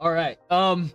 All right. Um,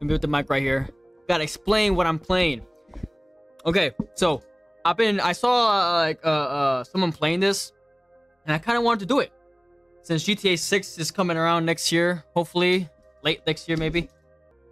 let me put the mic right here. Gotta explain what I'm playing. Okay, so I've been I saw uh, like uh, uh someone playing this, and I kind of wanted to do it since GTA 6 is coming around next year, hopefully late next year maybe.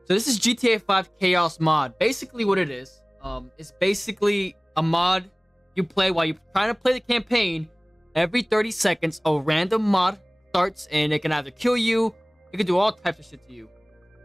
So this is GTA 5 Chaos mod. Basically, what it is, um, it's basically a mod you play while you're trying to play the campaign. Every 30 seconds, a random mod starts, and it can either kill you, it can do all types of shit to you.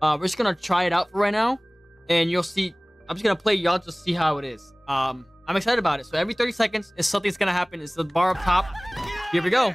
Uh, we're just gonna try it out for right now, and you'll see. I'm just gonna play. Y'all just see how it is. Um, I'm excited about it. So every 30 seconds, is something's gonna happen. It's the bar up top. Here we go. All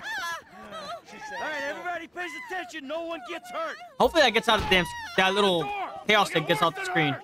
right, everybody pays attention. No one gets hurt. Hopefully that gets out of the damn that little chaos that gets off the screen.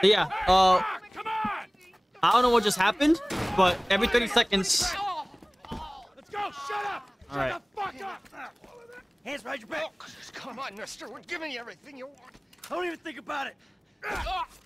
But yeah, uh, I don't know what just happened, but every 30 seconds. Let's go. Shut up. All right. Shut the fuck up. Hands behind your back. Oh, Come on, mister. We're giving you everything you want. I Don't even think about ah, it.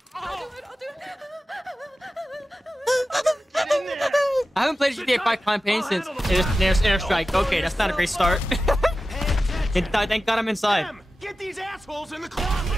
Get in there. I haven't played GTA 5 campaign since Air, Air, Airstrike. Oh, okay, that's not a great oh. start. Thank God- I'm inside. Get these assholes in the closet.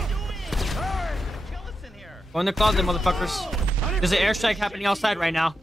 Go in the closet, motherfuckers. There's an airstrike happening outside right now.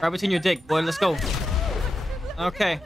right between your dick, boy. Let's go. Okay.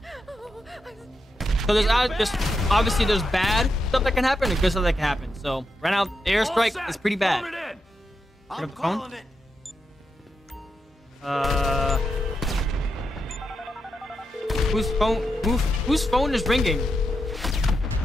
So there's, uh, there's obviously there's bad stuff that can happen and good stuff that can happen. So right now, airstrike is pretty bad. Phone it up I'm the phone? calling it. Uh, whose phone? Who, whose phone is ringing?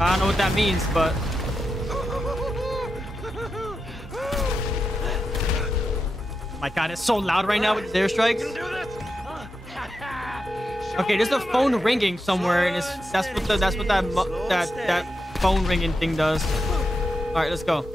I don't know what that means, but my God, it's so loud right now with the airstrikes. Okay, there's a phone ringing somewhere, and it's that's what the, that's what that that that phone ringing thing does. All right, let's go.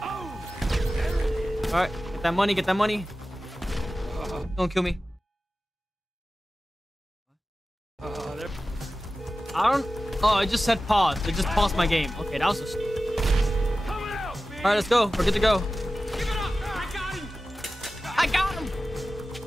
All right, get that money, get that money. Don't kill me. I don't. Oh, it just said pause. It just paused my game. Okay, that was just. Coming. All right, let's go. We're good to go. Give it up. I got him. I got him.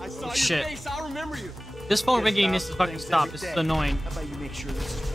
I saw oh, Shit. your face. I'll remember you. This phone ringing needs to fucking stop. This is annoying. How about you make sure this is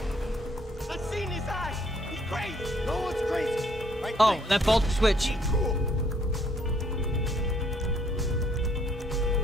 I've seen his eyes. He's crazy. No one's crazy. Right Oh, that faulty switch. Cool.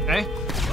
Okay.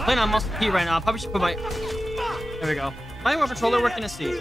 Playing on muscle P right now. I probably should put my. There we go. My remote controller working to see.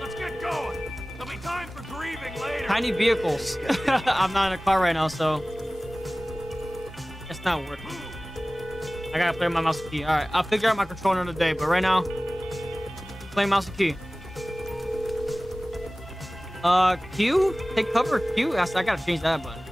Let's get going. There'll be time for grieving later. Tiny vehicles. I'm not in a car right now, so it's not working. I gotta play my mouse and key. All right, I'll figure out my controller in the day, but right now, play mouse and key. Uh, Q? Take cover, Q? I gotta change that button.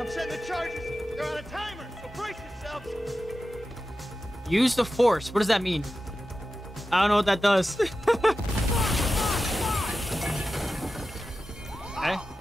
I'm setting the charges. They're on a timer, so brace yourselves. Use the force. What does that mean? I don't know what that does. okay.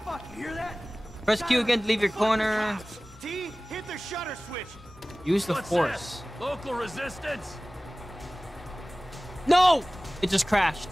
Fuck, you hear that? Press Q again to leave your corner. T, hit the shutter switch. Use the What's force. this? Local resistance. No! It just crashed.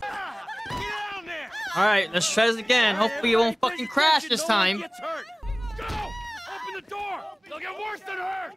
Get down there. All right, let's try this again. Hopefully it won't fucking crash this time. Go. Open the door. They'll get worse than hurt.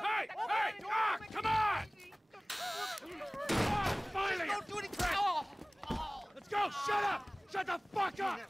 Hey, hey, ah, come on. Finally. Let's go. Shut up. Shut the fuck up.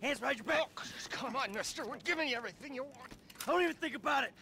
Hands behind your back. Oh, come on, mister. We're giving you everything you want. I Don't even think about it.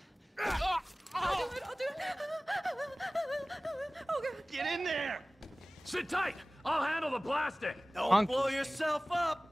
Get in there. Sit tight. I'll handle the blasting. Don't Punk. blow yourself up.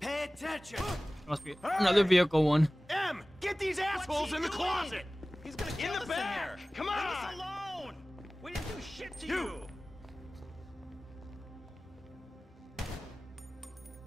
Pay attention. Must be another vehicle one. M, get these assholes in the closet. He's gonna In the us back. in here. Come Leave on. us alone. We didn't do shit to You. you.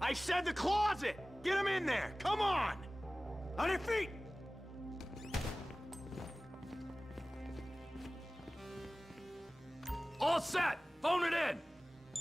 I said the closet. Get him in there. Come on. On your feet. All set. Phone it in.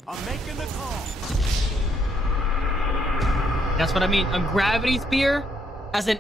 I'm making the call. That's what I mean. A gravity spear as an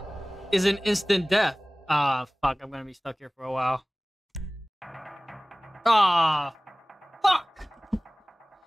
is an instant death. Ah, fuck. I'm gonna be stuck here for a while. Ah, fuck.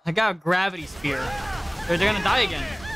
I got a gravity spear. They're, they're gonna die again.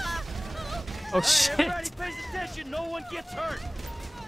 Oh shit. everybody pays attention. No one gets hurt.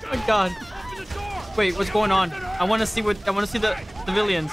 Oh my god. Open the door! Wait, what's going on? I want to see what I want to see the civilians.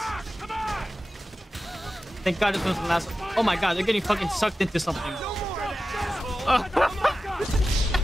Thank God this was the last. one. Oh my God, they're getting fucking sucked into something.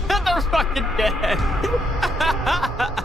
they're fucking dead.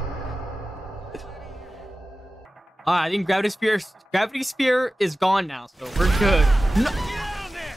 Alright, I think gravity spear gravity sphere is gone now, so we're good. No, Get down there!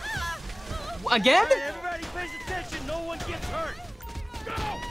again?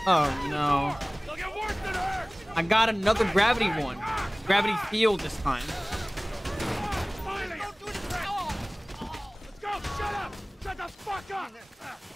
Oh no. They'll get worse than hurt. I got another gravity one. Gravity field this time. Finally! Don't do this crap. Let's go! Shut up! Shut the fuck up!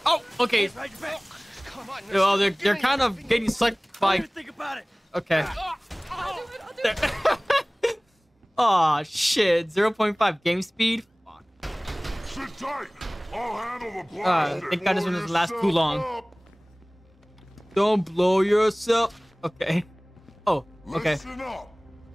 Oh, okay. Right your back. Come on, Well, they're they're kind of getting sucked by. even think about it. Okay. Aw, shit. 0.5 game speed. Fuck. Sit tight. I'll handle the Uh, thank God this one doesn't last too long. Don't blow yourself. Okay. Oh, okay.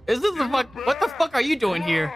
Is this the fuck? What the fuck are you doing here?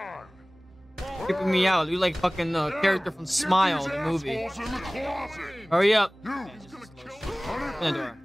Come Creeping me out. You like fucking uh, character from Smile, the movie. assholes in the closet. Hurry up. You. He's gonna kill us. Open the door.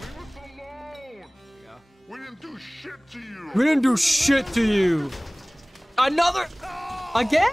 Leave us alone. We didn't do shit to you. We didn't do shit to you. Another? Again?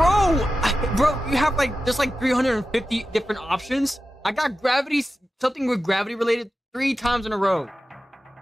Bro, bro, you have like just like 350 different options. I got gravity, something with gravity related three times in a row.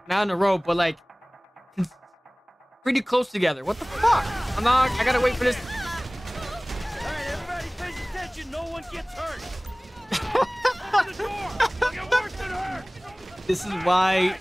Not in a row, but like pretty close together. What the fuck? I'm not, I gotta wait for this. All right, everybody pays attention. No one gets hurt. Open the door. They'll get worse than hurt. This is why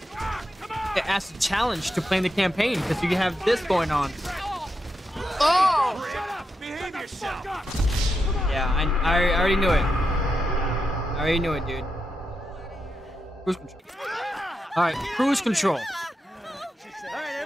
come on! it asks a challenge to playing the campaign because you have this going on. Oh! Shut up! Behave yourself. Yeah, I, I, I already knew it. I already knew it, dude. Cruise control. All right, cruise control.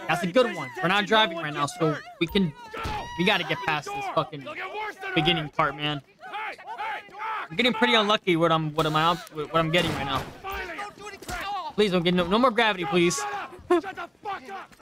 That's a good one. We're not driving right now, so we can. We gotta get past this fucking beginning part, man. Hey, hey, I'm getting pretty unlucky what I'm what am I what I'm getting right now. finally! Don't do any crap. Please don't get no, no more gravity, please. Shut the fuck up!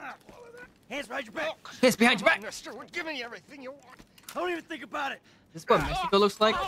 Hands behind your back. Hands behind your back. mister. We're giving you everything you want. Don't even think about it. This is what Mexico looks like.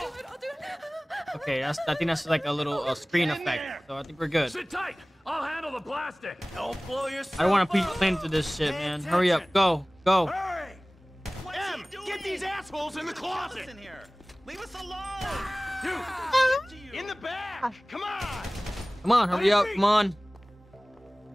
Okay, that's I think that's like a little uh, screen in effect. there. So I think we're good. Sit tight. I'll handle the plastic. Don't blow yourself I don't want to be up. playing through this shit, Pay man. Hurry up, go, go. Hurry! Em, get these assholes in the closet. in here. Leave us alone. You, in the back. Come on. Come on, hurry up, feet. come on.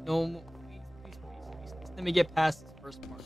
No, mo- please, please, please, please. Let me get past this first part.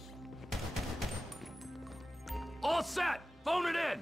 All set. Phone it in.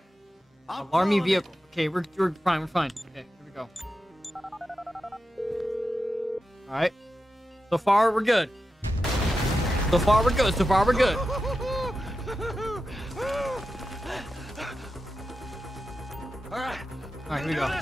Alarmy vehicle. Okay, we're, we're fine, we're fine. Okay, here we go. Alright. So far, we're good. So far, we're good. So far, we're good. All right. Alright, here we go.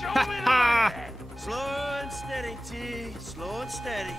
Show me the. Slow and steady, T. Slow and steady.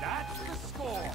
That's the score.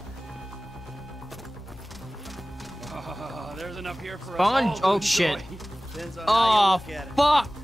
Oh, there's enough here for us all Oh, shit. Oh, how you look at it. fuck.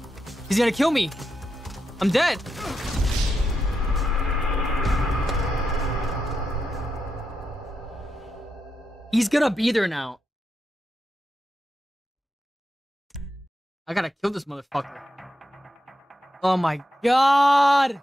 He's gonna kill me. I'm dead. He's gonna be there now. I gotta kill this motherfucker. Oh my god.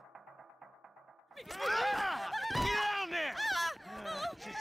Get down there! Ah!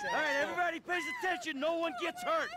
All right, everybody pays attention. No one gets hurt.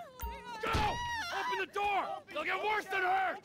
Go! Open the door! They'll get worse than hurt!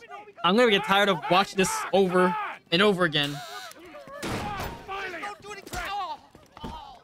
I'm gonna get tired of watching this over and over again. Finally! Don't do any crap!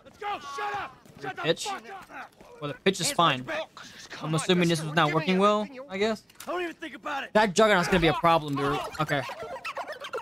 Let's go! Shut up! Shut the up! Well, the pitch is fine. Come I'm on, assuming this was not working well, I guess. Don't even think about it. That juggernaut's gonna be a problem, dude. Okay.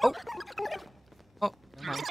Oh. Oh, never mind.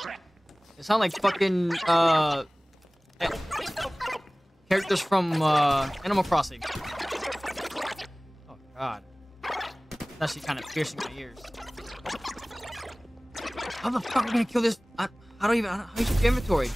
It sound like fucking uh characters from uh Animal Crossing. Oh god. It's actually kind of piercing my ears. How the fuck are we gonna kill this? I, I don't even. I don't, how do you your inventory?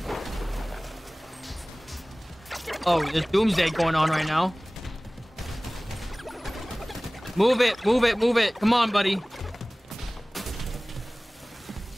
Oh, there's doomsday going on right now. Move it, move it, move it. Come on, buddy.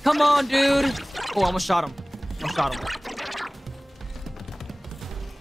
Come on, dude. Oh, I almost shot him. I shot him.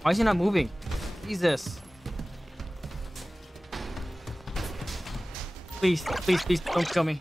Why is he not moving? Jesus. Please, please, please don't kill me.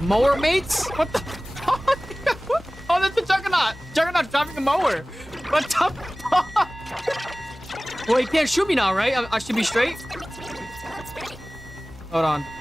Mower mates? What the fuck? oh, that's the Juggernaut. Juggernaut driving a mower. What the fuck? Well, he can't shoot me now, right? I, I should be straight. Hold on.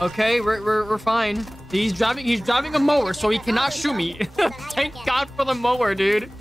Okay, we're, we're, we're fine. He's driving he's driving a mower, so he cannot shoot me. Thank God for the mower, dude.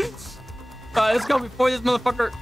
Uh, let's go before this motherfucker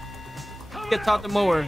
gets out the mower.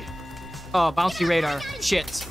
Oh, bouncy radar. Shit.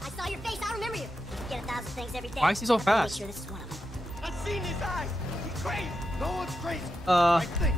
I saw your face. I remember you. Get a thousand things every day. Why is he so fast? sure this is one of them. I've seen his eyes. He's crazy. No one's crazy. Uh, I think.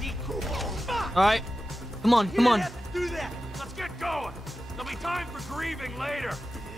Be cool. Fuck. all right. Come on, come on. do that. Let's get going. There'll be time for grieving later.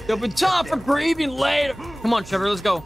There'll be time for grieving later. Come on, Trevor, let's go.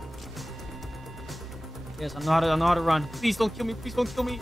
Yes, I know how to I know how to run. Please don't kill me. Please don't kill me.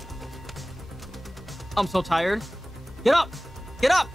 I'm so tired. Get up! Get up!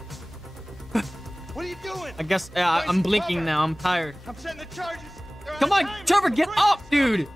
What are you doing? I guess yeah, I, I'm blinking now. I'm tired. I'm setting the charges. They're Come on, time. Trevor, get Crazy. up, dude!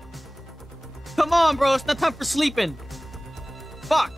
Come on, bro. It's not time for sleeping. Fuck.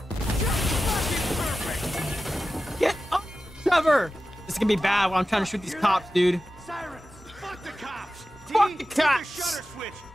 Get up, Trevor! This is gonna be bad while I'm trying to shoot these cops, dude. Sirens. Fuck the cops. Fuck the cops.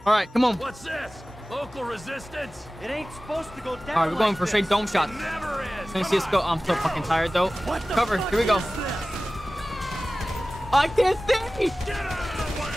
All right, come on. What's this? Local resistance? It ain't supposed to go down. All right, we're going like for straight dome shots. Never is. Let me see us go. I'm so fucking tired though. What the Cover. Here we go. I can't see. Get out of the way.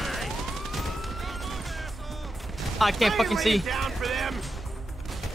I can't Lay fucking it see. down for them.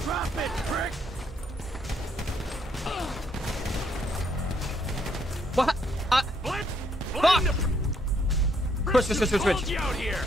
Drop it, prick. Blitz. Fuck. You out here.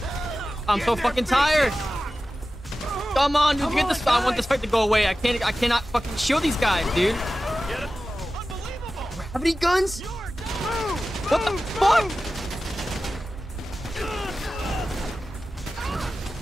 I'm so fucking tired. Come on, dude. Come Get on, this. I want this fight to go away. I can't. I cannot fucking shield these guys, dude. Have any guns? What the fuck?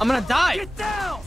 I'm gonna die. Get down.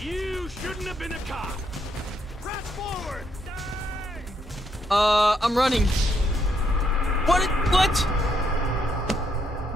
You shouldn't have been a cop. Press forward. Uh, I'm running. What? What?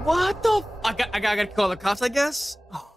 What the? I got. I got. I gotta call the cops. I guess. Oh,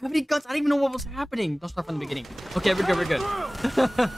many guns? I didn't even know what was happening. Don't start from the beginning. Okay, we're good. We're good.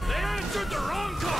They answered the wrong call.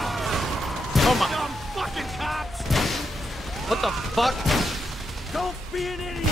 Oh my. Dumb fucking cops. What the fuck? Don't be an idiot.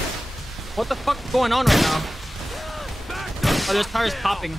What the fuck is going on right now? Oh, fuck tires popping.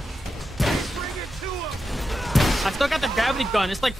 Bring it to him. I still got the gravity gun. It's like,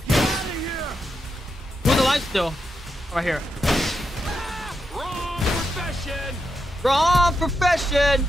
alive still? Right here. Wrong profession. Wrong profession.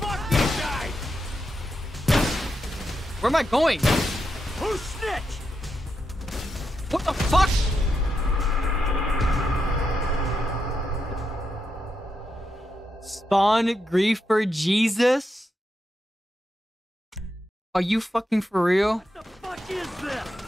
Fuck these guys. Where am I going? Who snitched? What the fuck? Spawn Griefer Jesus? Are you fucking for real? What the fuck is this?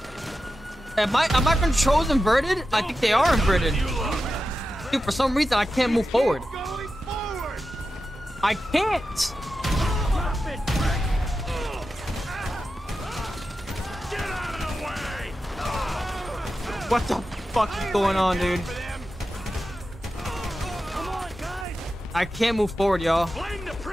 Am I am my controls inverted? I think they are inverted. Dude, for some reason I can't move forward. I can't. What the fuck is going on, dude? I can't move forward, y'all.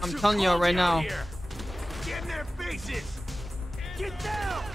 I'm telling y'all right now. Get in their faces. Get down.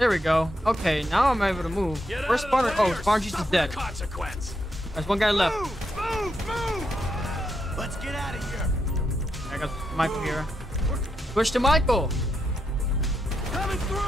There we go. Okay, now I'm able to move. Get Where's out of the Spartan? way Oh, or Spartan Jesus is dead. Consequence. There's one guy left. Move, move, move. Let's get out of here. I got Michael here. Switch to Michael. Coming through.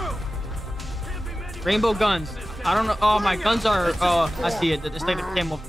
Can't be many Rainbow guns. I don't know. Oh, my guns are. Oh, I see it. It's like the camo.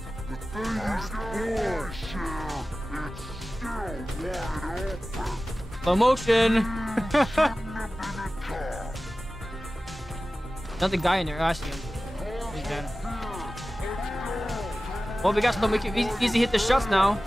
Slow motion. Another guy in there. I see him. He's dead. Well, we got some. We can easy, hit the shots now.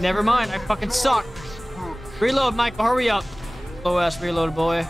Never mind. I fucking suck. Reload, Michael. Hurry up. Slow ass reload, boy.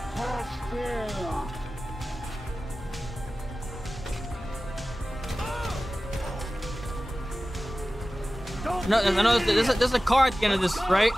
No, I know there's a, there's a car at the end of this, right?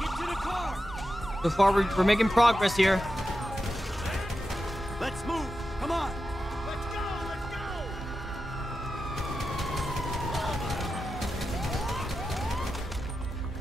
So far, we're, we're making progress here.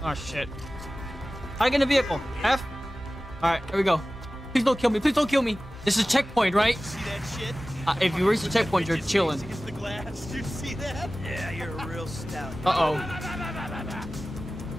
Oh shit. I to get in the vehicle? F? Alright, here we go. Please don't kill me. Please don't kill me. This is a checkpoint, right? See that shit? Uh, if you reach the checkpoint, you're chilling. the glass. You see that? Yeah, you're a real stout. Uh oh.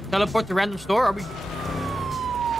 Teleport to random store? Are we?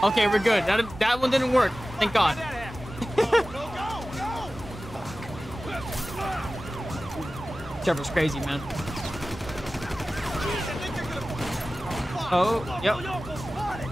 Okay, we're good. That that one didn't work. Thank God. Go, go, go! Trevor's crazy, man. Jeez, I think they're gonna. Fuck. Oh, yep. look, almost caught it.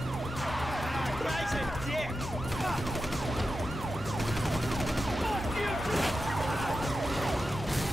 Guy's a dick.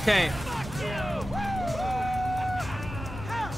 Okay.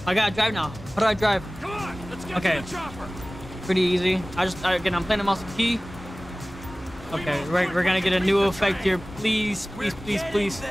I gotta drive now. How do I drive? Come on, let's get Okay. to the chopper. Pretty easy. I just again I'm playing the mouse and key. Okay, we're, we're gonna get a new effect here. Please, please, please, please.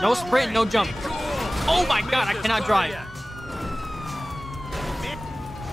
No sprint, no jump. Oh my god, I cannot drive.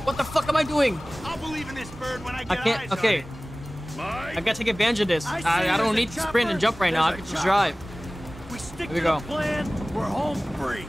What the fuck am I doing? I'll believe in this bird when I I get eyes can't. Okay. I gotta take advantage of this. I I, I don't need to sprint and jump right now. I can just drive. We stick Here we to go. the plan, we're home free.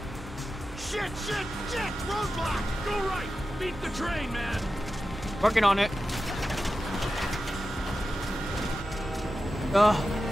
Shit, shit, shit! Roadblock! Go right. Beat the train, man. Working on it. Ugh.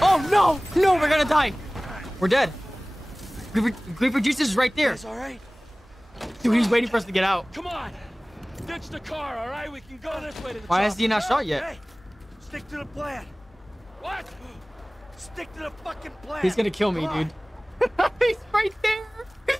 Oh no! No, we're gonna die. We're dead. Creeper Jesus is right there. It's all right. Dude, he's waiting for us to get out. Come on. Ditch the car, all right? We can go this way to the Why has he not shot yet? Hey, stick to the plan. What? Stick to the fucking plan. He's gonna kill me, dude. he's right there.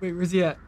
Wait, where's he at?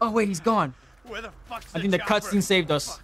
Oh wait, he's gone. Where the fuck's I think the chopper? cutscene saved us.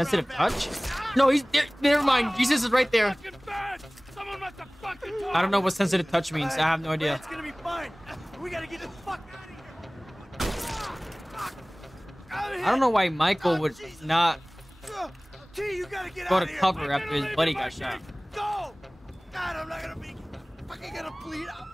Sensitive touch? No, he's there. Never mind. Jesus is right there. Fucking bad. Someone must have fucking told I don't know what sensitive touch means. I have no idea. It's gonna be fine. We gotta get the fuck out of here. I'm don't know why Michael Oh, would not Ugh. T, you gotta get go to cover after his buddy got shot. Go! God, I'm not gonna be fucking gonna bleed out.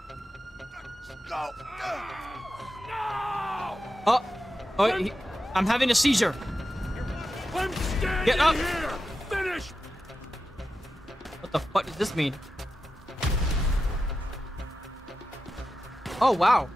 Go! No! Oh, oh, he, I'm having a seizure. Get up. here. Finish. What the fuck does this mean? Oh wow.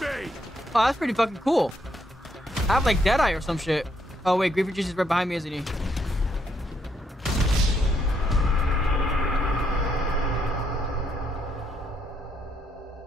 Me. Oh, that's pretty fucking cool. I have like Deadeye or some shit. Oh wait, Griefer Jesus is right behind me, isn't he?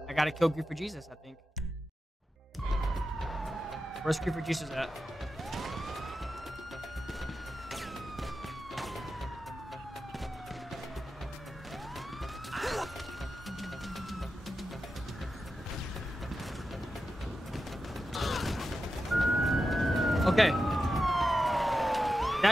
I gotta kill Griefer Jesus, I think. Where's Griefer Jesus at?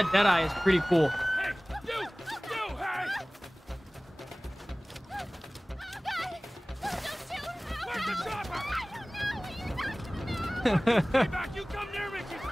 That Deadeye is pretty cool. Hey, you! You! Hey!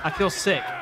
I feel sick. I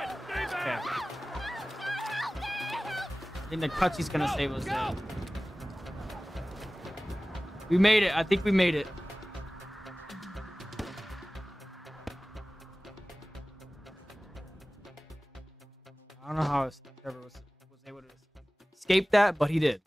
think the cutscene's gonna save us. Go! There. We made it. I think we made it. Escape that, but he did.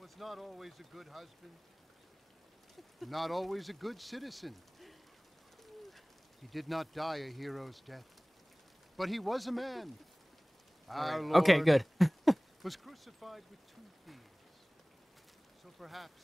was not always a good husband, not always a good citizen. He did not die a hero's death, but he was a man. Our Lord Okay, good. was crucified with two thieves. So perhaps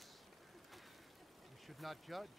we should not judge.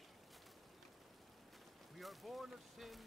We are born of sin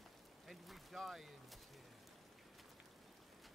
and we die in sin.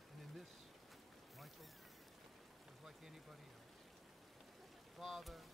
And in this, Michael was like anybody else. Father,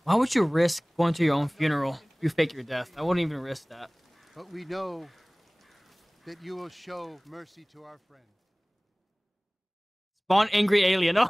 Why would you risk going to your own funeral if you fake your death? I wouldn't even risk that. but we know that you will show mercy to our friend. Spawn angry alien. oh,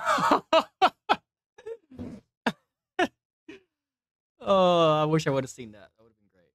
I wish I would have seen that. That would have been great.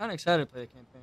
Kind of excited to play the campaign.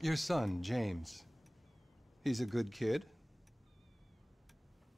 Your son, James. He's a good kid.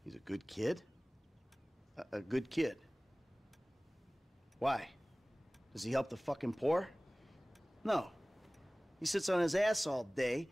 He's a good kid? A, a good kid. Why? Does he help the fucking poor? No. He sits on his ass all day,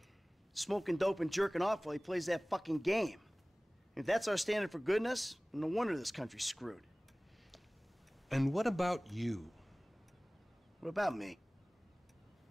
smoking dope and jerking off while he plays that fucking game. If that's our standard for goodness, then no wonder this country's screwed. And what about you? What about me?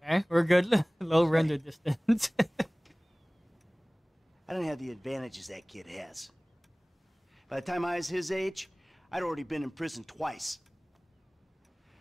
Okay, we're good. Low render distance. I don't have the advantages that kid has. By the time I was his age, I'd already been in prison twice.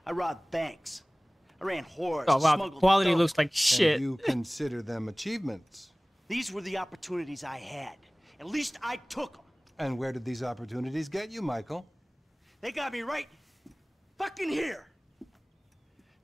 I robbed banks. I ran whores. oh wow, quality dope. looks like shit. And you consider them achievements. These were the opportunities I had. At least I took them. And where did these opportunities get you, Michael? They got me right fucking here.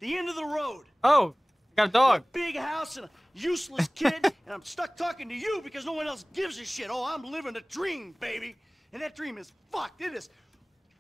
The end of the road. Oh, I got a dog. Big house and a useless kid, and I'm stuck talking to you because no one else gives a shit. Oh, I'm living a dream, baby. And that dream is fucked. It is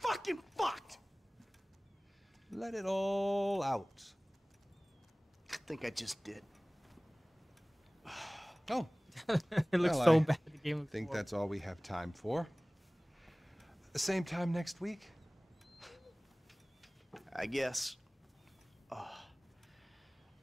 fucking fucked. Let it all out. I think I just did. Oh, it looks Well, so I bad. The game I looks think horrible. that's all we have time for. The same time next week? I guess.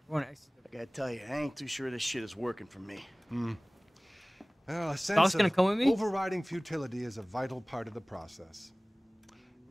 We're going to exit the- I gotta tell you, I ain't too sure this shit is working for me. Hmm. Well, a sense gonna of come with me? overriding futility is a vital part of the process.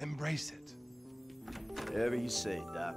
Embrace it. Whatever you say, Doc.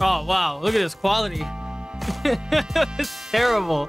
Oh wow, look at this quality. it's terrible.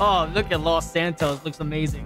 Oh, look at Los Santos. Looks amazing.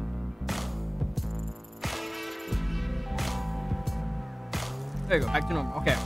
There you go, back to normal. Okay.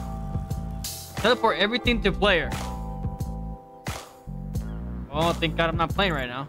Teleport everything to player. Oh, thank God I'm not playing right now.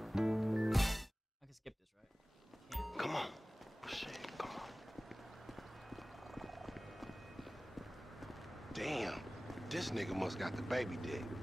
This nigga must got the baby dick.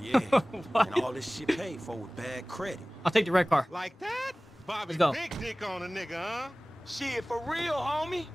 Yeah. And all this shit paid for with bad credit. I'll take the red car. Like that? Bobby's go. big dick on a nigga, huh? Shit, for real, homie?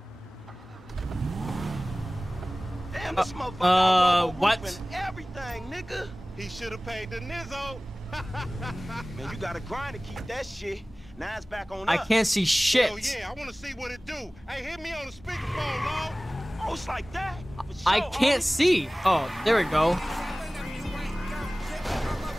Damn, this motherfucker uh, what? everything, nigga. He should have paid the Nizzo. Man, you gotta grind to keep that shit. Now it's back on I us. can't see shit. Oh yeah, I want to see what it do. Hey, hit me on the speakerphone, Lord. It's like that? I can't see. Oh, there we go.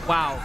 Wow.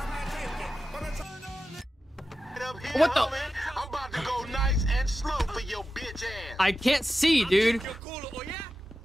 Right up here, What the- I'm about to go nice and slow for your bitch ass. I can't see, dude. oh,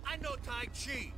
I know Tai Chi.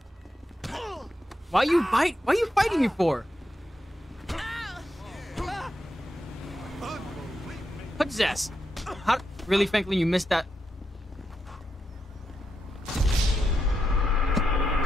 Why you bite? Why you fighting me for? Punch his ass. How? Really, Franklin, you missed that.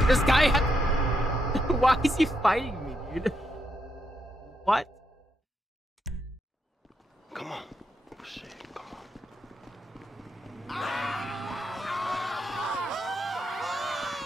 This guy. Had... Why is he fighting me, dude? What? Come on. Shit, come on.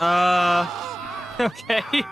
Uh. Okay.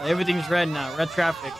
Everything's red now. Red traffic.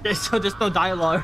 Okay, so there's no dialogue.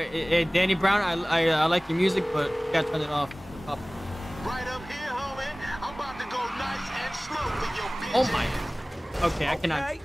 I, hey, Danny Brown, I, I, I like your music, but you gotta turn it off. Up. Right up here, homie. I'm about to go nice and slow for your bitch Oh my. ass. Okay, I cannot.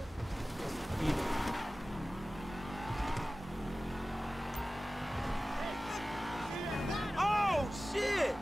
Oh, shit!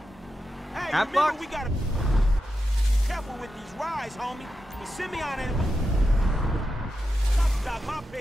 Hey, remember we gotta be careful with these rides, homie. But Simeon and... Uh,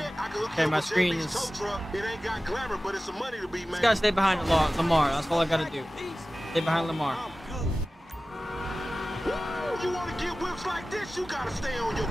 bread, I can hook okay, you my up with screen JB's is- tow truck. It ain't got glamour, but it's some money to be made. Just gotta stay behind the law, Lamar. That's all I gotta do. Stay behind Lamar. I'm good. Woo, you want to get whips like this, you gotta stay on your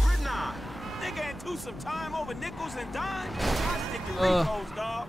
grid nine. Nigga ain't two some time over nickels and dimes. I stick to Uh. repos, dog.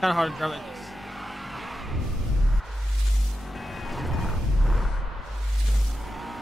Kind of hard to drive like this.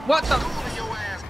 What the? Go to your ass,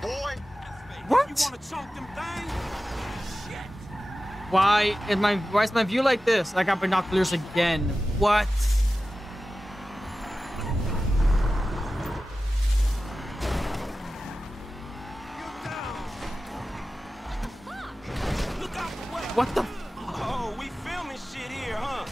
What? wanna chunk them things? Shit. Why is my why is my view like this? I got binoculars again. What? Look out the way. What the? Oh, we filming shit here, huh?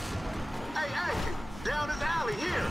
Hey, hey, down this alley here.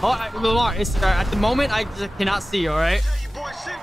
Oh, I, Lamar, it's uh, at the moment I just cannot see. All right. Tell you, boy, sit.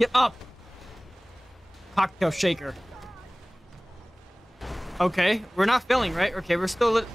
Get up! Cocktail shaker. Okay, we're not failing, right? Okay, we're still lit.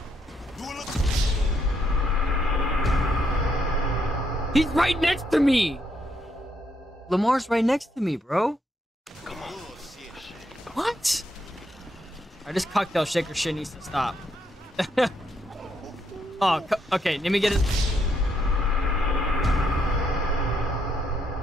He's right next to me! Lamar's right next to me, bro. What? Alright, this cocktail shaker shit needs to stop. oh, okay, let me get it.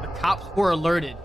The cops were alerted.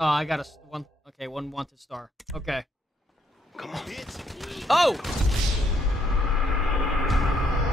Oh, I got a one. Okay, one wanted star. Okay. Come on. Oh!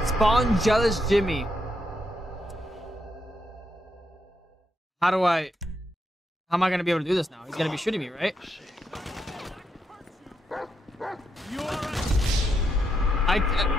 Spawn jealous Jimmy. How do I? How am I gonna be able to do this now? He's gonna be shooting me, right? I can't.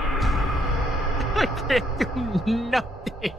I can't do nothing.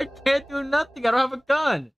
I can't do nothing. I don't have a gun.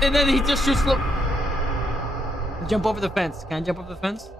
And then he just shoots. Look. Jump over the fence. Can I jump over the fence?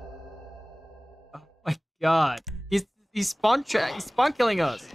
Oh my god. He's he's spawn tra he's spawn killing us.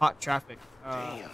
Hot traffic. Uh, Damn.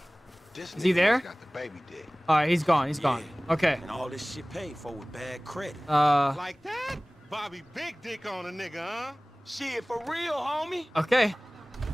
This Is he there? The. Alright, he's gone. He's gone. Okay. And all this shit paid for with bad credit. Uh. Like that? Bobby big dick on a nigga, huh? Shit, for real, homie. Okay.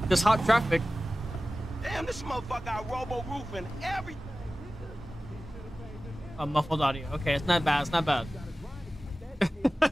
Just hot traffic. Damn, this motherfucker got robo roof and everything. Uh, muffled audio. Okay, it's not bad. It's not bad.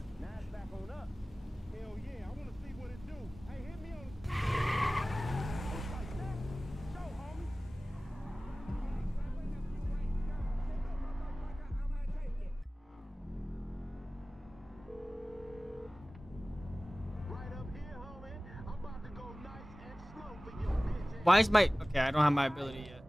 Why is my okay? I don't have my ability yet.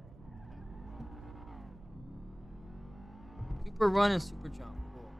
Super run and super jump. Cool.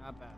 Not bad.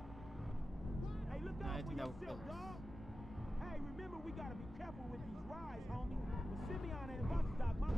Hey, look I out think for that would yourself, kill Hey, remember we gotta be careful with these rides, homie. Simeon ain't about to dock my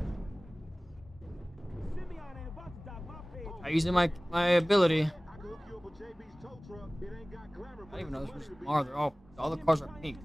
Simeon ain't about to dock my pay. I'm using my my ability. I can hook you up with JB's tow truck. It ain't got glamour, I don't even know this was tomorrow. They're all all the cars are pink.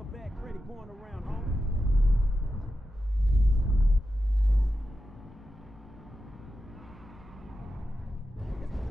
Enough bad credit going around, homie.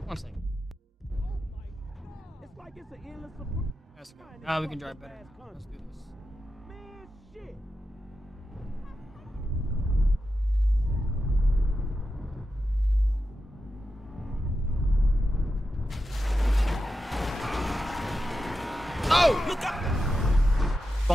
One second. Oh it's like it's an endless supply. We can drive better. Let's do this.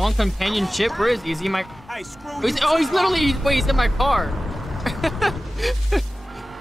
Spawn companionship. Where is he? Is he in my? Hey, screw Oh, he's, oh, he's literally. Wait, he's in my car.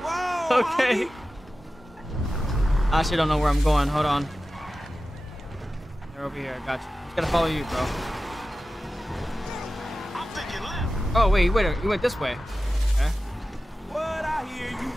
Whoa, okay. I actually don't know where I'm going. Hold on. They're over here. I got you. Just gotta follow you, bro. I'm left. Oh wait, wait. You went this way. Okay. What? I hear you.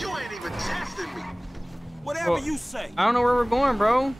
You ain't even testing me. Whatever Well, you say. I don't know where we're going, bro.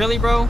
Really, bro?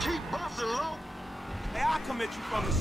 Keep busting low. Hey, I'll come at you from the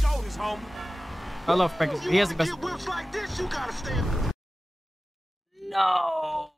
shoulders, homie. I love Frank. He has the best. get whips like this, you gotta stand. No.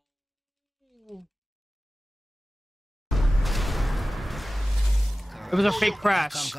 It was a fake crash.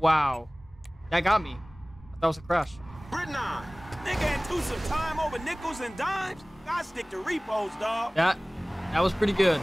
Wow. That got me. That was a crash. Britain Nigga into some time over nickels and dimes. I stick to repos, dog. That that was pretty good.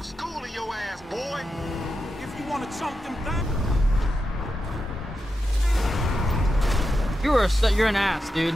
I'm schooling your ass, boy. If you wanna chunk them things. You were a, su- you're an ass, dude.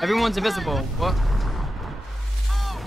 Everyone's invisible. What? Oh,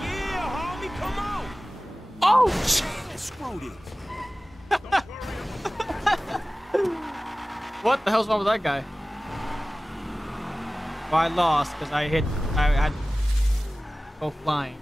yeah, homie, come on. Oh shit! Screw this. What the hell's wrong with that guy? Well, I lost because I hit. I had to go flying.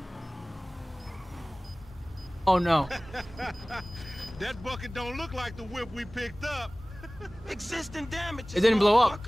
Oh no. That bucket don't look like the whip we picked up. Existing damage. It didn't blow up.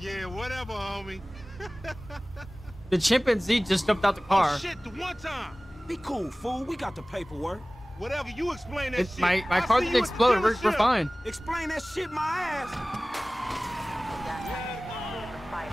Yeah, whatever, homie. The chimpanzee just jumped out the car. Oh, shit, the one time. Be cool, fool. We got the paperwork. Whatever, you explain that It, shit. my my car didn't you at the explode. We're, we're fine. Explain that shit my ass.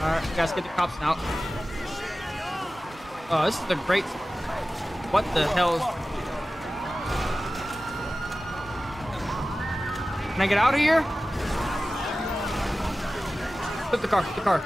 Alright, guys get the cops now. Oh, this is the great. What the hell? Is... Can I get out of here? Flip the car, the car.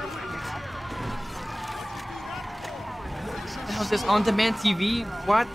What the hell is this on-demand TV? What?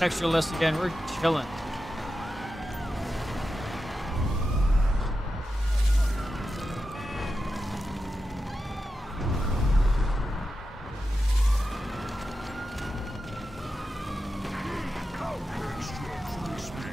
Texture list again. We're chilling.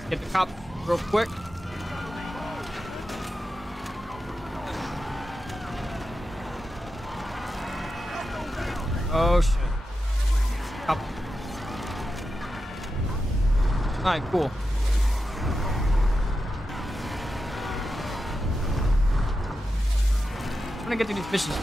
Get the cop real quick. Oh Alright, cool. I'm gonna get through these missions.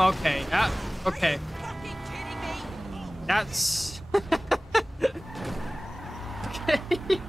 Okay, that okay. That's okay.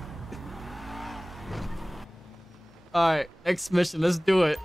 Alright, next mission, let's do it.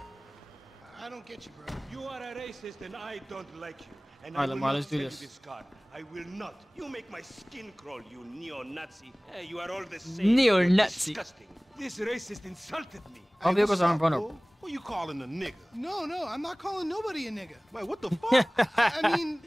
I don't get you, bro. You are a racist and I don't like you. And All right, Lamar, let's do this. this card. I will not. You make my skin crawl, you neo-Nazi. Hey, you are all the same. Neo-Nazi. You're disgusting. This racist insulted me. All Hey, vehicles what's are up, invulnerable. fool? Who you calling a nigga? No, no, I'm not calling nobody a nigga. Wait, what the fuck? I mean,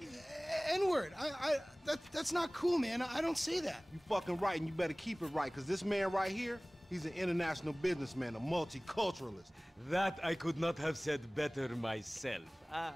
N-word. I, I, that, that's not cool, man. I don't say that. you fucking right, and you better keep it right, because this man right here, he's an international businessman, a multiculturalist. That I could not have said better myself. Ah.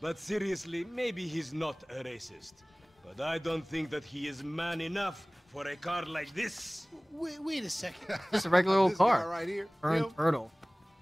But seriously, maybe he's not a racist. But I don't think that he is man enough for a car like this. Wait, wait a second. Just a regular old This guy car. right here, Burn him, turtle.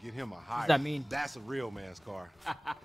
get him a high. that mean? That's a real man's car.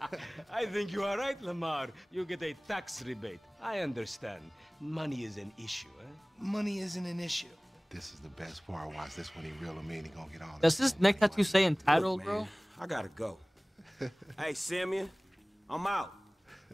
I think you are right, Lamar. You get a tax rebate. I understand. Money is an issue, eh? Money isn't an issue. this is the best part. Watch this when he real him in. He gonna get all. Does this neck tattoo say entitled, Look, bro? I gotta go. hey, Simeon, I'm out.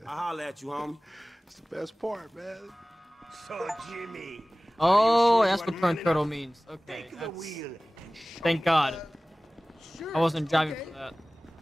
I'll holler at you, homie. It's the best part, man. So, Jimmy. Oh, sure that's what turn turtle means. Okay, Take the wheel thank God. Sure. I wasn't driving okay. for that.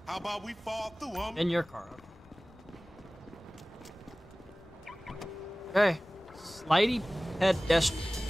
How about we fall through, homie? In your car. Okay. Slidey pedestrian.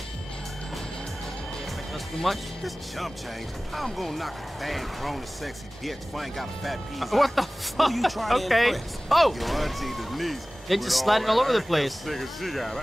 That's too much. This chump change. How I'm gonna knock a bad, grown, and sexy bitch if I ain't got a fat piece? What the fuck? you trying to okay. impress? Oh, Your auntie Denise. They with just sliding all over the place. Nigga, she got?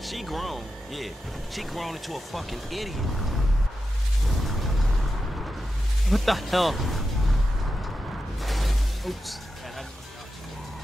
She grown, yeah. She grown into a fucking idiot. what the hell? Oops.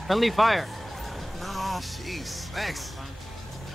Friendly fire. No, she's sexy.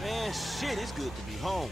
Man, shit, it's good to be home.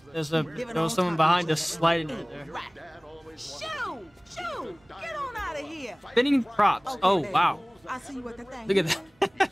There's a there was someone behind us sliding right there. Shoo! Shoo! Get on out of here. Spinning props. Oh wow. I see you at the thing. Look at that.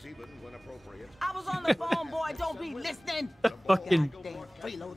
I was on the phone, boy. Don't be listening. the fucking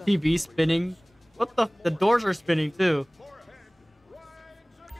TV spinning. What the? The doors are spinning too.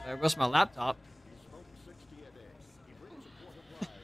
There goes my laptop.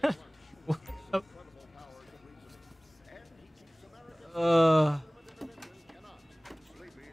uh,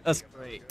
that's great.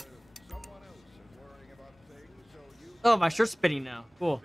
Oh, my shirt's spinning now. Cool.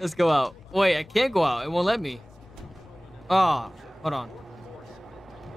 Let's go out. Wait, I can't go out. It won't let me. Oh, hold on.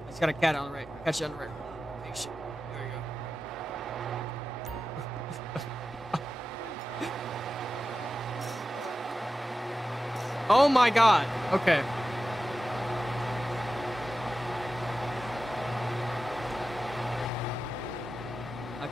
I just got a cat on the right. Catch you on the right. Make shit. There you go. oh my god. Okay.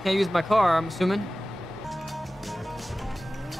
Can't use my car, I'm assuming.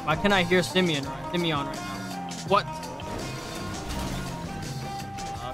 Why can't I hear Simeon right, Simeon right now? What?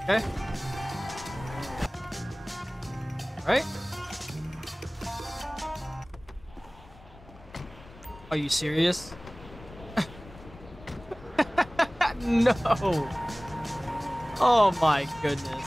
Okay. Right? Are you serious? no. Oh my goodness.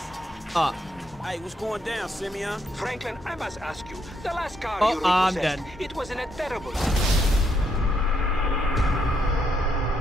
Ah. Hey, what's going down, Simeon? Franklin, I must ask you. The last car Oh, you I'm dead. it was in a terrible...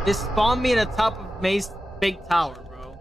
It spawned me in the top of May's big tower, bro.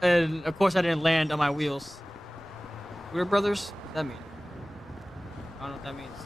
And of course I didn't land on my wheels. We're brothers? What's that mean? I don't know what that means.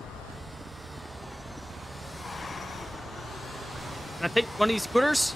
Can I take one of these scooters?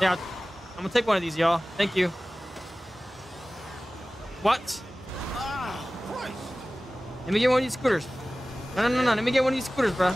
Yeah, I'm gonna take one of these, y'all. Thank you. What? Let me get one of these scooters. No, no, no, no. Let me get one of these scooters, bro.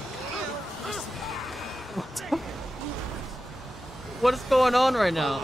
What, the- what is going on right now?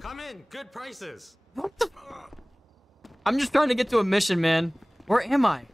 Come in, good prices. What the? I'm just trying to get to a mission, man. Where am I?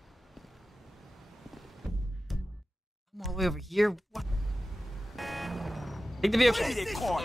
I'm all the way over here. What? Take the vehicle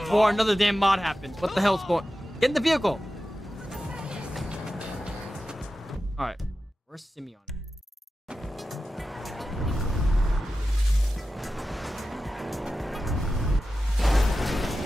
before another damn mod happens. What the hell's going? Get in the vehicle. All right, where's Simeon?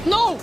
No!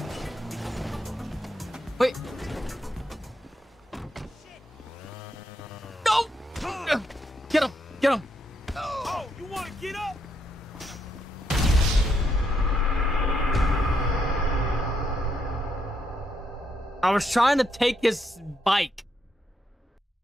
Was trying to take his bike.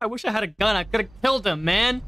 I wish I had a gun. I could have killed him, man.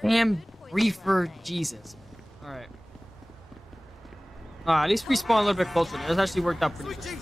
Damn Griefer Jesus. All right. All right, at least respawn a little bit closer. This actually worked out pretty good.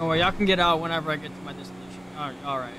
Oh, well, y'all can get out whenever I get to my destination. All right, all right.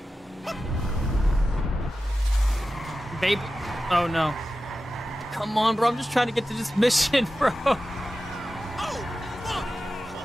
Baby. Oh no. Come on, bro. I'm just trying to get to this mission, bro.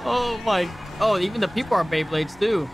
Oh my. Oh, even the people are Beyblades too.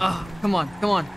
Oh, come on, come on.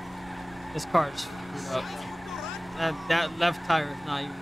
This car's up. That that left tire is not even.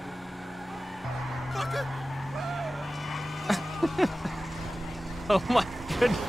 oh my goodness.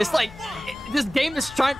It's like this game is trying.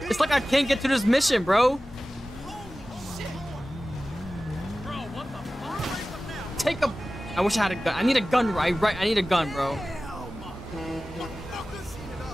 It's like I can't get to this mission, bro. Take a. I wish I had a gun. I need a gun, right? Right. I need a gun, bro.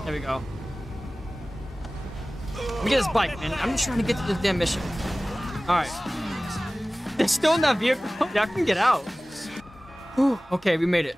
There we go. Let me get this bike, man. I'm just trying to get to this damn mission. All right. They're still in that vehicle. Y'all can get out. Whew. Okay, we made it.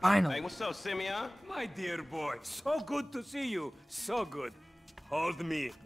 Finally. Hey, what's up, Simeon? My dear boy, so good to see you. So good. Hold me.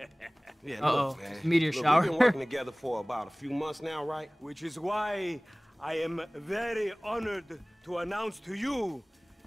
Yeah, Uh-oh. look, man. Meteor look, shower. We've been working together for about a few months now, right? Which is why I am very honored to announce to you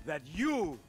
that you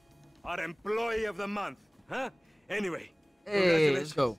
are Employee of the Month. Huh? Anyway, Hey, let's go.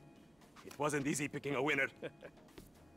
It wasn't easy picking a winner.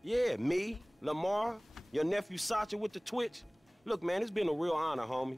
Yeah, me, Lamar, your nephew Sacha with the Twitch. Look, man, it's been a real honor, homie.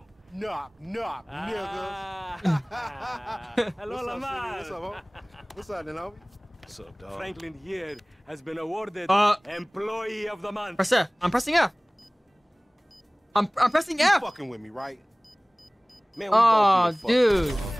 Knock, knock, Ah. Hello, What's up, Lamar. What's up, homie? What's up, then, homie? What's up, dog? Franklin here has been awarded Uh, Employee of the Month. Press F. I'm pressing F. I'm, I'm pressing You F. fucking with me, right? Man, Oh, both be the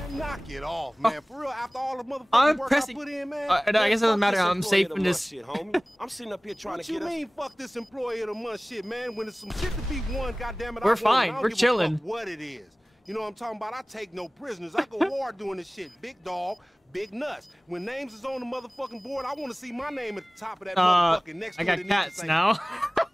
dude. Knock it off, man. For real, after all the motherfucking I'm work pressing- I put in, man. Uh, and I guess it doesn't matter. I'm safe in this. Shit, homie. I'm sitting up here trying What to you get us. mean, fuck this employee of the month shit, man? When it's some shit to be won, goddamn it, We're fine. We're give a fuck chilling. what it is. You know what I'm talking about? I take no prisoners. I go hard doing this shit. Big dog, big nuts. When names is on the motherfucking board, I want to see my name at the top of that Uh, motherfucking next I got cats now.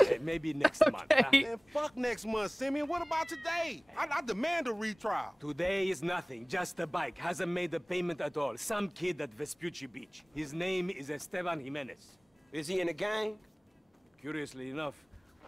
Hey, maybe next month. huh? Man, fuck next month, Simeon. What about today? I, I demand a retrial. Today is nothing, just a bike. Hasn't made a payment at all. Some kid at Vespucci Beach. His name is Esteban Jimenez. Is he in a gang? Curiously enough,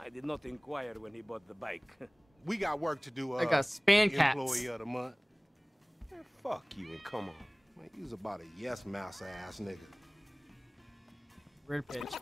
I did not inquire when he bought the bike. We got work to do. Uh, I got span cats. Employee of the month. Man, fuck you and come on. Man, you's about a yes mouse ass nigga. Red pitch.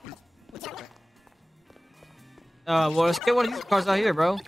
Uh, well, let's get one of these cars out here, bro.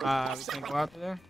Uh, we can't go out there.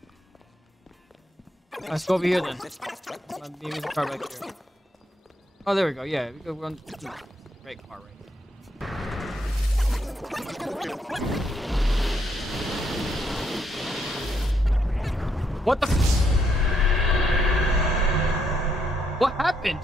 Let's go over here then. Car back here. Oh, there we go. Yeah, we go run. Great car right What the? What happened?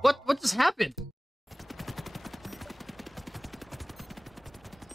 What? What just happened?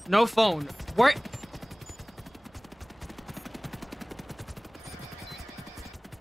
No phone. Where?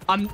I'm.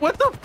What the?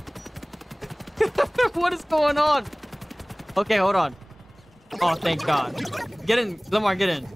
what is going on? Okay, hold on. Oh, thank God. Get in, Lamar, get in.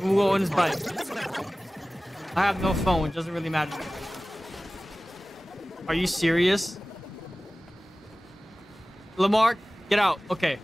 Go on his bike. I have no phone. It doesn't really matter. Are you serious? Lamar, get out. Okay.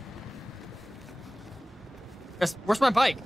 Yes, where's my bike?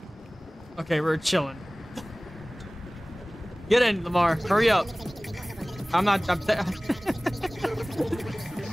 Okay, we're chilling. Get in, Lamar. Hurry up. I'm not. I'm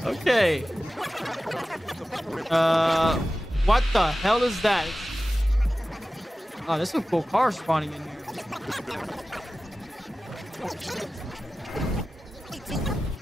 okay. Uh, what the hell is that? Oh, there's some cool cars spawning in here.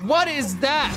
What is that?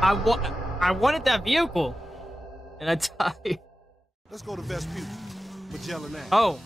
I want. I wanted that vehicle, and I died. Let's go to Best Vespucci. Magellan Ave. Oh,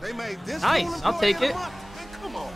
They made this Nice, I'll take it. Man, come on.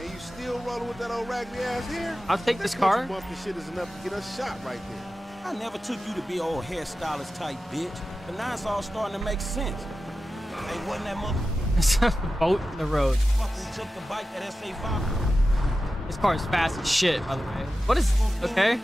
And you still rolling with that old raggedy ass here? I'll take That this car. country bumpkin shit is enough to get us shot right there. I never took you to be old hairstylist type bitch, but now it's all starting to make sense. Hey, wasn't that mother there's a boat in the road. fucking took the bike that SA5 This car is fast as shit, by the way. What is? Okay.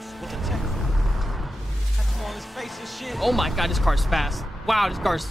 Oh my god, this car's fast. Wow, this car's.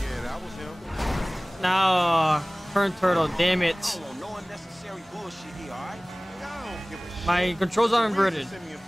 Yeah, that was him. No, turn turtle. Damn it. No here. My controls are inverted. Simeon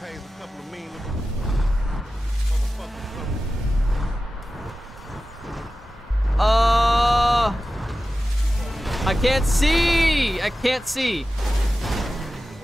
I can't see. I can't see.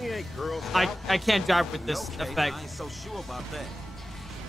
He ain't girl I. I can't drive with this Okay, effect. I ain't so sure about that.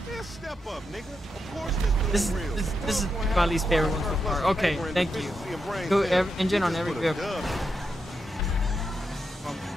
Man, step up, nigga. Of course this This is real. this, this is my least favorite one so far. Okay, thank you. deficiency and brain Go cells. ev- engine on every vehicle.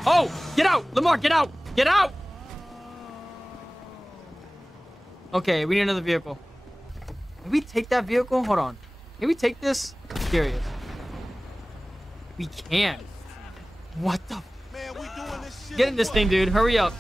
Oh, get out, Lamar, get out, get out. Okay, we need another vehicle. Can we take that vehicle? Hold on. Can we take this? Curious. We can. What the? Man, we doing this shit Get in this thing, dude. Hurry up.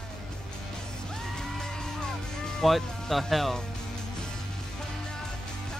What the hell?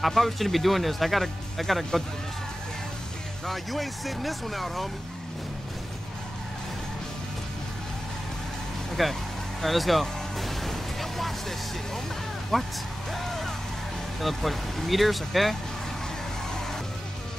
I probably shouldn't be doing this. I gotta, I gotta go to the mission. Nah, you ain't sitting this one out, homie. Okay. All right, let's go. And watch that shit. What? Teleport meters. Okay.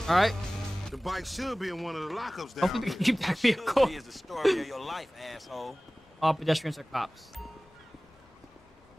All right. The bike should be in one of the lockups down Hopefully we there. can keep that vehicle. be is the story of your life, asshole. All pedestrians are cops.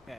Okay.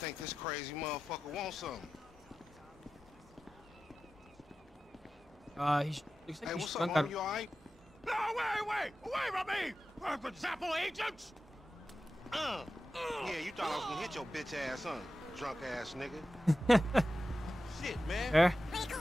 Think this crazy motherfucker wants something. Uh, he sh- looks like Hey, he's what's up, drunk homie? You alright? No, wait, wait! Away from me! The Zappo agents! Uh. Yeah, you thought I was gonna hit your bitch ass, huh? Drunk ass nigga. Shit, man. Eh? Fair.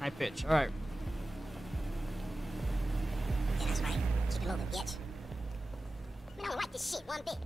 High pitch. All right. Yeah, that's right. Keep it moving, bitch. Man, I don't like this shit one bit.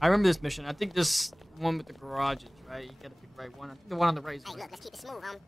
I remember this mission. I think this one with the garages, right? You gotta pick the right one. I think the one on the right is Hey, look, let's keep it smooth, homie.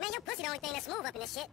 Man, your pussy the only thing that's smooth up in this shit.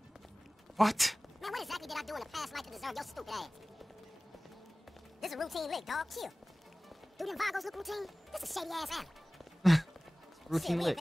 What? Man, what exactly did I do in the past life to deserve your stupid ass? This is a routine lick, dog. Chill. Do them Vagos look routine? This is shady ass alley. Routine lick.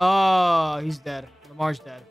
Oh, he's dead. Lamar's dead.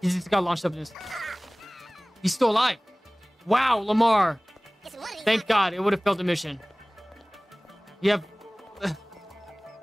He just got launched up in this. He's still alive. Wow, Lamar. Thank God. It would have failed the mission. You have.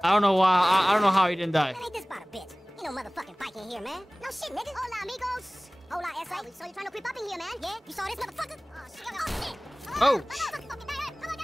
I don't know why. I, I don't know how he didn't die. Ain't this about a bitch? Ain't no motherfucking bike in here, man. No shit, nigga. Hola, amigos. Oh, Hola, S.A. So you trying to creep up in here, man? Yeah? You saw this motherfucker? Oh, shit. Oh, shit. Oh.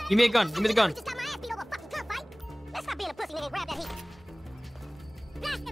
Give me a gun. Give me the gun. Just got my ass beat over a fucking gunfight. Let's stop being a pussy, nigga, grab that heat.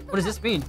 What does this mean?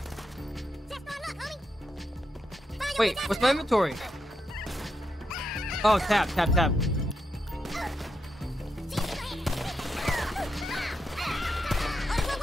Just start luck, homie. Wait, what's my inventory? Oh, tap, tap, tap.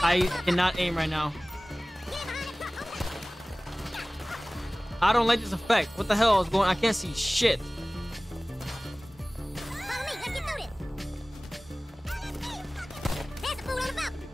I cannot aim right now. I don't like this effect. What the hell is going? I can't see shit. Follow me. Let's get through this. There's the food on the balcony.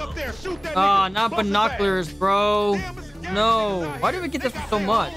Up there, shoot that Ah, nigga. not Bust binoculars, bro. No. Why did we get this from so much?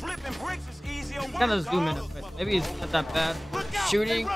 Flipping bricks is easy on Kind of zoom in a bit. Maybe it's not that bad. Shooting.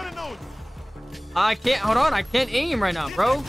I can't. Hold on. I can't aim right now, bro.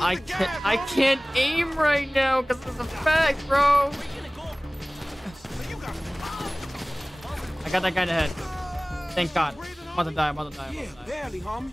I can't. I can't aim right now because of the fact, bro. I got that guy in the head. Thank God. I'm about to die. I'm about to die. Yeah, about to die. barely, homie.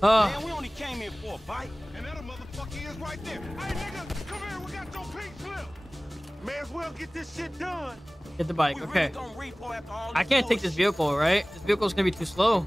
Ah. Man, we only came here for a bite. And that motherfucker is right there. Hey, nigga, come here. We got your pink slip. May as well get this shit done. Get the bike. Okay. I can't take this vehicle, right? This vehicle's gonna be too slow.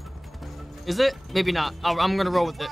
Is it? Maybe not. I'll, I'm gonna roll with it.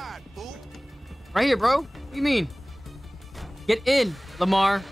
Right here, bro. What do you mean? Get in, Lamar.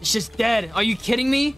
It's just dead. Are you kidding me?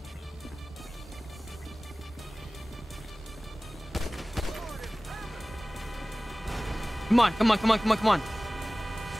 Come on, come on, come on, come on, come on.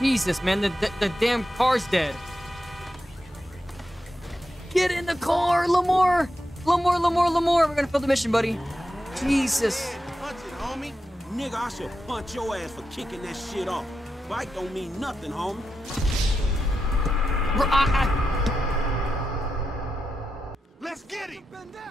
Jesus, man, the, the, the damn car's dead. Get in the car, Lamar! Lamar, Lamar, Lamar! We're gonna fill the mission, buddy. Jesus. Punch it, homie. Nigga, I should punch your ass for kicking that shit off. Bike don't mean nothing, homie. I, I... Let's get him.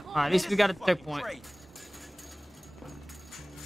Alright, at least we got a checkpoint.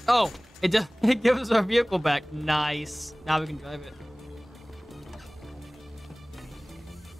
Oh, it, does, it gives us our vehicle back. Nice. Now we can drive it.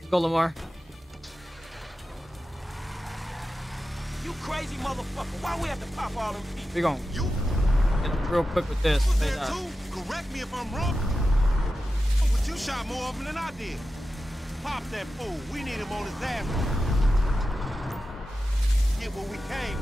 Go, Lamar. You crazy motherfucker. Why we have to pop all them people? We're going to get up real quick with this. Say that. Correct me if I'm wrong. But you shot more of them than I did. Pop that fool. We need him on his ass. Get where we came.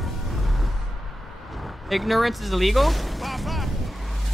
Ignorance is illegal? Pop, pop.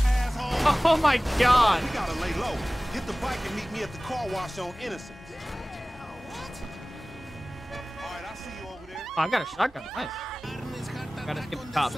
Asshole. Oh my god. We gotta lay low. Get the bike and meet me at the car wash on Innocence. Oh, I got a shotgun. Nice. Gotta skip the cops.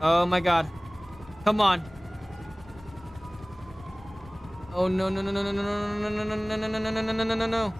Oh my god. Come on. Oh no no no no no no no no no no no no no no no no no no no.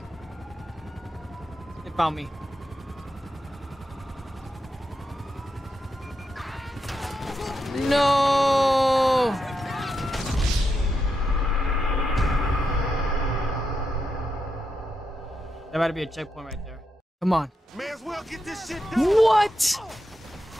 They found me. No. There might be a checkpoint right there. Come on. May as well get this shit done. What?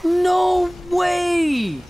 No way!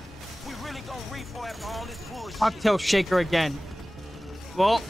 We really gonna repo after all this bullshit. Cocktail shaker again. Well.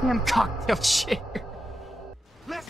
Damn cocktail shaker.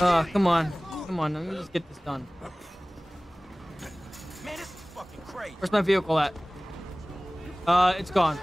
Uh, come on. Come on, let me just get this done. Man, this is fucking crazy. Where's my vehicle at? Uh, it's gone.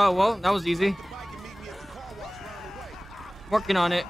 Oh, well, that was easy. Working on it.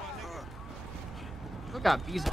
Look at bees.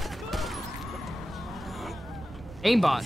Aimbot.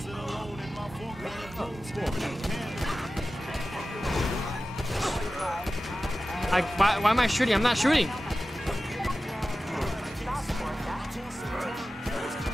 I, why, why am I shooting? I'm not shooting.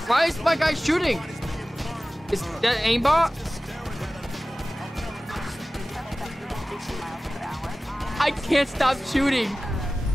Why is my guy shooting? Is that aimbot? I can't stop shooting.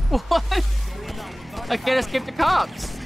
What? I can't escape the cops.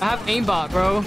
I have aimbot, bro.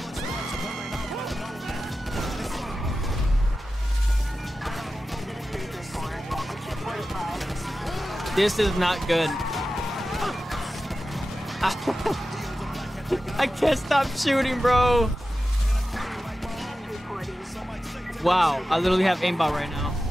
This is not good. I can't stop shooting, bro. Wow, I literally have aimbot right now.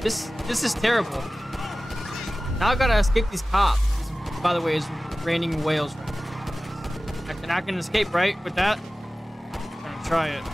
This is this is terrible. Now I gotta escape these cops. By the way, it's raining whales right now. I I can escape right with that. I'm gonna try it.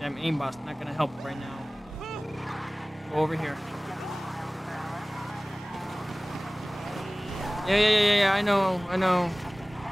Damn aimbot's not gonna help right now. Go over here. Yeah, yeah, yeah, yeah, I know, I know.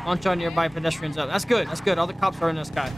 Launch on nearby pedestrians up. That's good, that's good. All the cops are in the sky.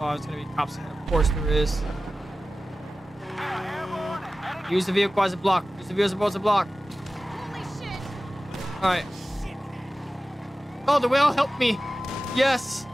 Oh, there's gonna be cops ahead. Of course there is. Use the vehicle as a block. Use the vehicle as a block. Alright. Oh, the whale helped me. Yes.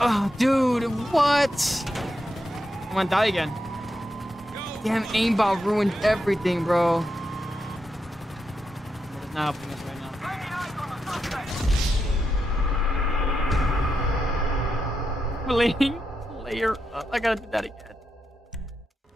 Oh, dude, what? I'm gonna die again. Damn, aimbot ruined everything, bro. It's not helping us right now. Playing player up. Uh, I gotta do that again.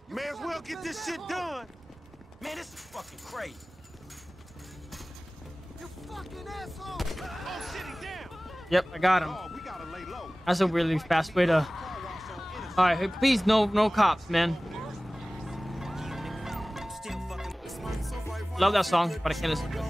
May as well get this shit done. Man, this is fucking crazy. You fucking asshole! Oh, shit, he down. Yep, I got him. Oh, we gotta lay low. That's a really fast way to. All right, please, no, no cops, man. Love that song, but I can't listen to it.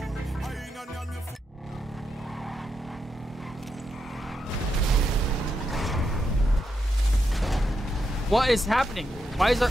What is happening? Why is there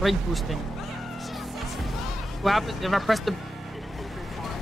brake boosting? What happens if I press the?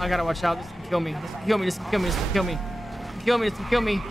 I gotta watch out. This can kill me. This can kill me. This can kill me. This can kill me. This can kill me. This can kill me. This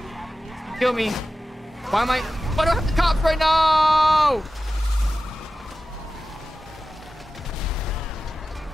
can kill me. Why am I? Why do I have the cops right now?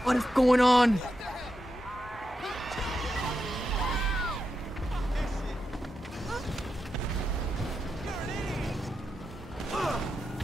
What is going on?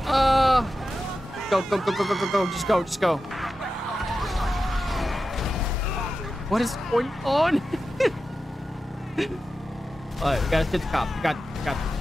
Uh, go, go, go, go, go, go, go. Just go, just go. What is going on? Alright, we gotta hit the cop. We got, we got.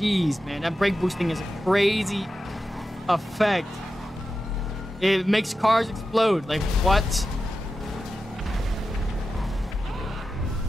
Jeez, man, that brake boosting is a crazy effect. It makes cars explode. Like, what?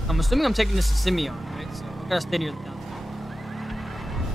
I'm assuming I'm taking this to Simeon, right? So I gotta stay near the downtown.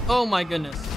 Oh my goodness.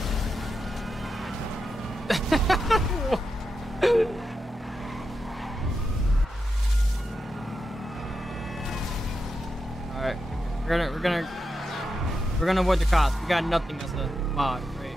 Avoid the cost. We got nothing as a mod, great.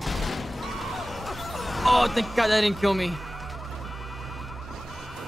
Oh thank god that didn't kill me.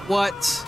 What?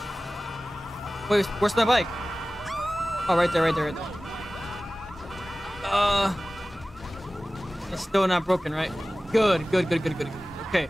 Wait, where's my bike? Oh, right there, right there, right there. Uh, it's still not broken, right? Good, good, good, good, good, good. Okay.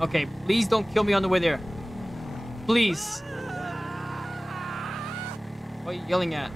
Okay, please don't kill me on the way there. Please. What are you yelling at?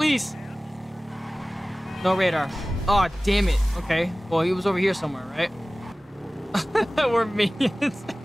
Please. No radar. Oh, damn it. Okay. Well, he was over here somewhere, right? We're minions.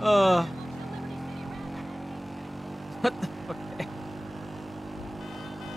uh. What the fuck?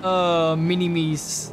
Uh, mini me's.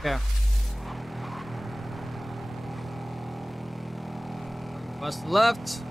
Okay. West left.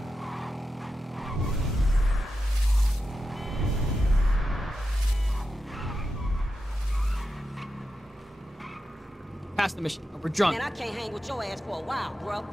The mission. We're drunk. Man, I can't hang with your ass for a while, bro.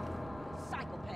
Psychopath.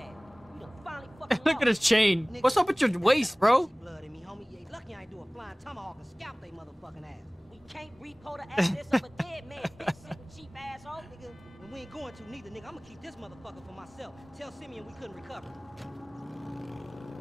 You done finally fucking Look at his chain. What's up with your waist, bro? blood in me, homie. You ain't lucky I do a flying tomahawk and scalp they motherfucking ass. We can't repo the ass of a dead man, bitch, sitting cheap asshole, nigga. And we ain't going to neither, nigga. I'm gonna keep this motherfucker for myself. Tell Simeon we couldn't recover.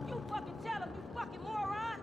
You fucking tell him, you fucking moron!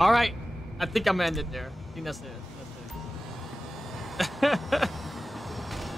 All right. I think I'm ended there. I think that's it. That's it.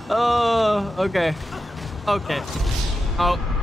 oh, okay. Okay. Oh.